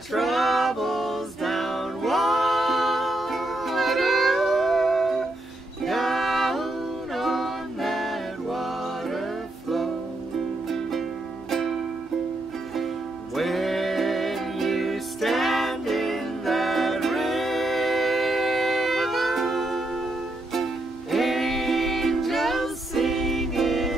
patrol.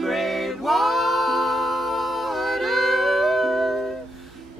great water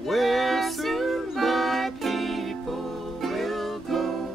where soon my people will go.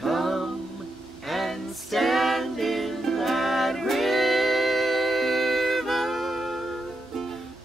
Come and stand in that river,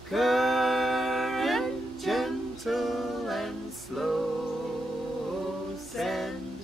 current gentle and slow. Send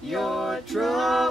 your trust.